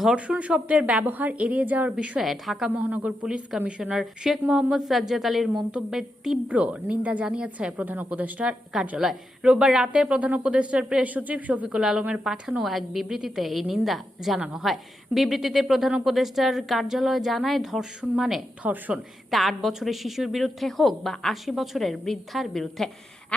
ধর্ষণ শব্দের ব্যবহার এড়িয়ে যাওয়ার বিষয়ে ঢাকা মহানগর পুলিশ কমিশনার শেখ মোহাম্মদ সাজ্জাদ আলীর মন্তব্যের তীব্র নিন্দা জানিয়েছে প্রধান উপদেষ্টার কার্যালয়। রোববার রাতে প্রধান উপদেষ্টার প্রেস সচিব শফিকুল আলমের পাঠানো এক বিবৃতিতে এই নিন্দা জানানো হয়। বিবৃতিতে প্রধান উপদেষ্টার কার্যালয় জানায়, ধর্ষণ মানে ধর্ষণ। তা আট বছরের শিশুর বিরুদ্ধে হোক বা আশি বছরের বৃদ্ধার বিরুদ্ধে।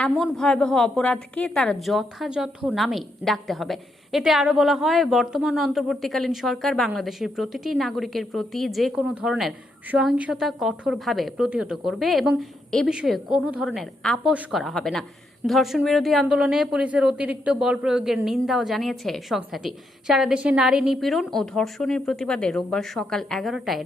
এমন ভয়াবহ অপরাধকে তার যথাযথ নামেই ডাকতে হবে। এতে আরও বলা হয়, বর্তমান অন্তর্বর্তীকালীন সরকার বাংলাদেশের প্রতিটি নাগরিকের প্রতি যে কোনো ধরনের সহিংসতা কঠোরভাবে প্রতিহত করবে এবং এ বিষয়ে কোনো ধরনের আপোষ করা হবে না। ধর্ষণ বিরোধী আন্দোলনে পুলিশের অতিরিক্ত বল প্রয়োগের নিন্দাও জানিয়েছে সংস্থাটি। সারা দেশে নারী নিপীড়ন ও ধর্ষণের প্রতিবাদে রোববার সকাল এগারোটায়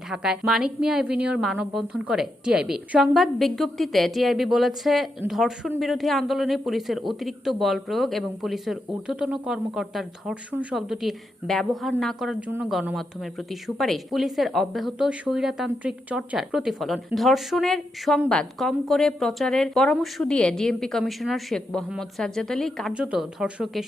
ঢাকায় মানিক মিয়া এভিনিউর মানববন্ধন করে টিআইবি। সংবাদ বিজ্ঞপ্তিতে টিআইবি বলেছে ধর্ষণ বিরোধী আন্দোলনে পুলিশের অতিরিক্ত বল প্রয়োগ এবং পুলিশের ঊর্ধ্বতন কর্মকর্তার ধর্ষণ শব্দটি ব্যবহার না করার জন্য গণমাধ্যমের প্রতি সুপারিশ, পুলিশের অব্যাহত স্বৈরাতান্ত্রিক চর্চার প্রতিফলন। ধর্ষণের সংবাদ কম করে প্রচারের পরামর্শ দিয়ে ডিএমপি কমিশনার শেখ মোহাম্মদ সাজ্জাদ আলী কার্যত ধর্ষকের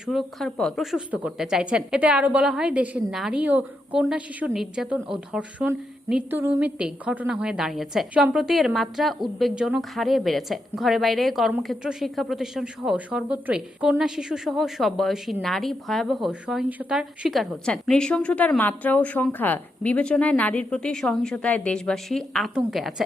সুরক্ষার পথ প্রশস্ত করতে চাইছেন। এতে আরও বলা হয়, দেশের নারী ও কন্যা শিশুর নির্যাতন ও ধর্ষণ নিত্য নৈমিত্তিক ঘটনা হয়ে দাঁড়িয়েছে। সম্প্রতি এর মাত্রা উদ্বেগজনক হারে বেড়েছে। ঘরে বাইরে কর্মক্ষেত্র, শিক্ষা প্রতিষ্ঠান সহ সর্বত্রই কন্যা শিশু সহ সব বয়সী নারী ভয়াবহ সহিংসতার শিকার হচ্ছেন। নৃশংসতার মাত্রা ও সংখ্যা বিবেচনায় নারীর প্রতি সহিংসতায় দেশবাসী আতঙ্কে আছে।